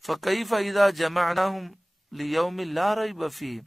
फ़कई फ़ैदा जमाना लियौम ला रही बफी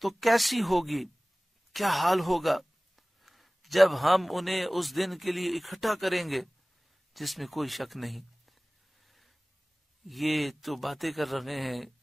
तो कैसी होगी? क्या हाल होगा? जब हम उन्हें उस दिन के लिए इकट्ठा करेंगे, जिसमें कोई शक नहीं। ये तो बातें कर रहे हैं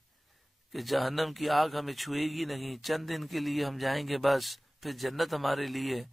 कि जहन्नम की आग हमें छुएगी नहीं। चंद दिन के लिए हम जाएँगे बस, फिर जन्नत हमारे लिए।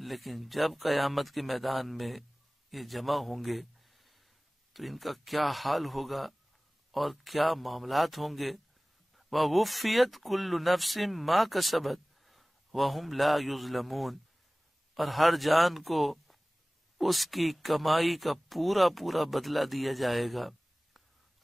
लेकिन जब कयामत के मैदान में ये जमा होंगे तो इनका क्या हाल होगा और क्या मामलात होंगे? वफ़ियत कुल्लु नफसिम माँ कसबत वह ला और हर जान को उसकी कमाई का पूरा पूरा बदला दिया जाएगा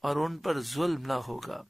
और उन पर जुल्म ना होगा।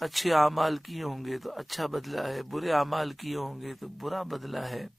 अच्छे अमाल किए होंगे तो अच्छा बदला है, बुरे अमाल किए होंगे तो बुरा बदला है।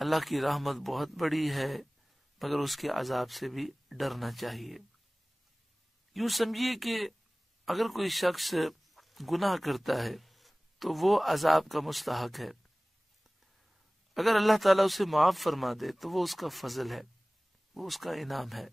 अल्लाह की रहमत बहुत बड़ी है। मगर उसके अजाब से भी डरना चाहिए। यूँ समझिए कि अगर कोई शख्स गुनाह करता है तो वो अजाब का मुस्तक है। अगर अल्लाह ताला उसे माफ़ फरमा दे तो वो उसका फजल है, वो उसका इनाम है।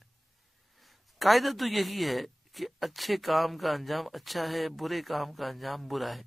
कायदा तो यही है कि अच्छे काम का अंजाम अच्छा है, बुरे काम का अंजाम बुरा है।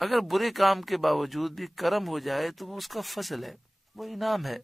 अगर बुरे काम के बावजूद भी कर्म हो जाए तो वो उसका फ़सल है, वो इनाम है।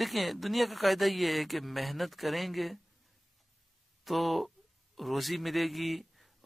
देखिए, दुनिया का कायदा ये है कि मेहनत करेंगे तो रोजी मिलेगी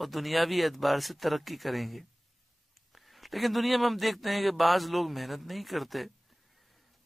और दुनियावी एतबार से तरक्की करेंगे। लेकिन दुनिया में हम देखते हैं कि बाज लोग मेहनत नहीं करते,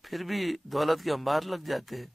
फिर भी दौलत के अंबार लग जाते हैं।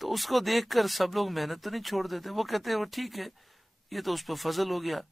तो उसको देखकर सब लोग मेहनत तो नहीं छोड़ देते। वो कहते हैं, वो ठीक है, ये तो उस पर फजल हो गया।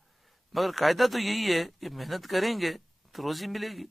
मगर कायदा तो यही है कि मेहनत करेंगे तो रोजी मिलेगी।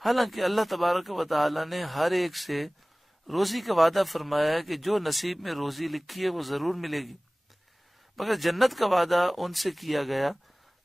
हालाँकि अल्लाह तबारक वाली ने हर एक से रोजी का वादा फरमाया कि जो नसीब में रोजी लिखी है, वो ज़रूर मिलेगी। मगर जन्नत का वादा उनसे किया गया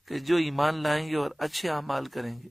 कि जो ईमान लाएँगे और अच्छे अमाल करेंगे।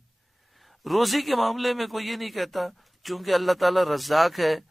रोजी के मामले में कोई ये नहीं कहता, चूँकि अल्लाह ताला रज्जाक है,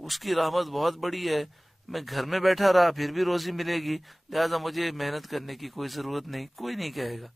उसकी रहमत बहुत बड़ी है, मैं घर में बैठा रहा, फिर भी रोजी मिलेगी, लिहाजा मुझे मेहनत करने की कोई ज़रूरत नहीं। कोई नहीं कहेगा।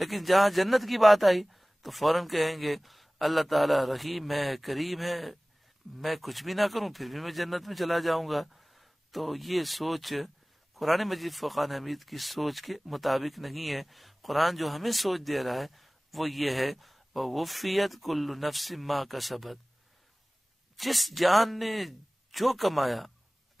लेकिन जहाँ जन्नत की बात आई तो फ़ौरन कहेंगे, अल्लाह ताला रहीम है, करीम है मैं कुछ भी ना करूँ, फिर भी मैं जन्नत में चला जाऊँगा। तो ये सोच कुरान मजीद फ़ुकान हमीद की सोच के मुताबिक नहीं है। कुरान जो हमें सोच दे रहा है, वो ये है वफियत कुल्लु नफसिमा का सबद जिस जान ने जो कमाया,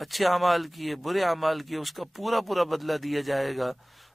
अच्छे अमाल किए, बुरे अमाल किए, उसका पूरा पूरा बदला दिया जाएगा।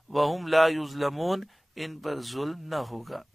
वह ला युजलमून, इन पर जुल्म न होगा।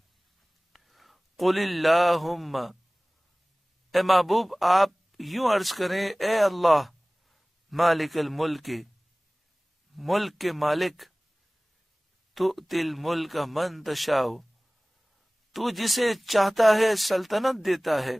कुल्लाहुम्मा ए महबूब, आप यूँ अर्ज़ करें, ए अल्लाह मालिक मुल्क मुल्क के मालिक तो तिल मुल्क मन तशाओ, तू जिसे चाहता है सल्तनत देता है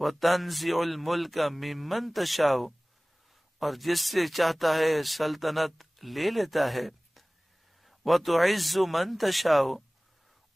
वह तंजील मुल्क मिमन तशाओ, और जिससे चाहता है सल्तनत ले लेता है वह तो मन तशाओ,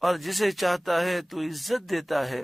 और जिसे चाहता है तो इज़्ज़त देता है।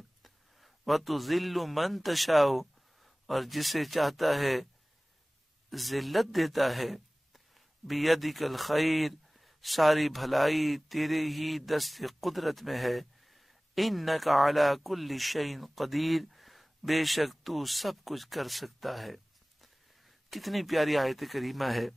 वह तो जिल्लु मन तशाओ, और जिसे चाहता है, जिल्लत देता है। बियदिकल खैर, सारी भलाई तेरे ही दस्त कुदरत में है। इन न का आला कुल्ली शैन कदीर, बेशक तू सब कुछ कर सकता है। कितनी प्यारी आयत करीमा है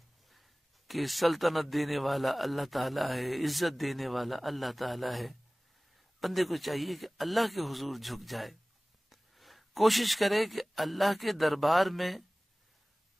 कि सल्तनत देने वाला अल्लाह ताला है, इज़्ज़त देने वाला अल्लाह ताला है। बंदे को चाहिए कि अल्लाह के हुजूर झुक जाए। कोशिश करे कि अल्लाह के दरबार में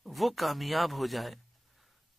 वो कामयाब हो जाए।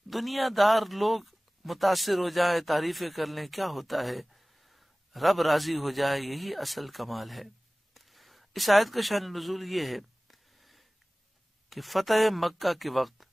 दुनियादार लोग मुतासर हो जाए, तारीफें कर लें, क्या होता है? रब राज़ी हो जाए, यही असल कमाल है। इस आयत का शान नजूल ये है कि फतेह मक्का के वक्त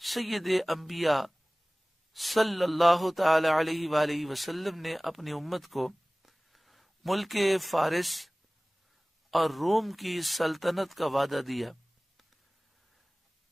सैद अंबिया सल्लल्लाहु अलैहि वसल्लम ने अपनी उम्मत को मुल्क फारिस और रोम की सल्तनत का वादा दिया।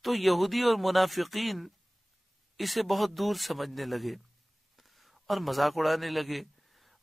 तो यहूदी और मुनाफिकीन इसे बहुत दूर समझने लगे और मज़ाक उड़ाने लगे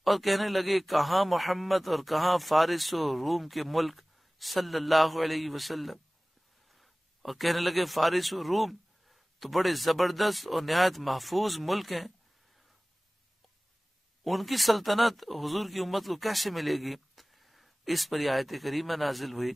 और कहने लगे, कहा मोहम्मद और कहा फारिस और रूम के मुल्क सल्लल्लाहु अलैहि वसल्लम? और कहने लगे, फारिस और रूम तो बड़े ज़बरदस्त और नहायत महफूज मुल्क हैं। उनकी सल्तनत हुजूर की उम्मत को कैसे मिलेगी? इस पर आयत करीमा नाजिल हुई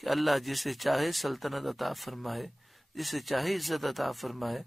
कि अल्लाह जिसे चाहे सल्तनत अता फरमाए, जिसे चाहे इज़्ज़त अता फरमाए,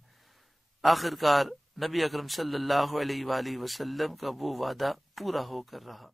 आखिरकार नबी अक्रम सल्लल्लाहु अलैहि वसल्लम का वो वादा पूरा होकर रहा।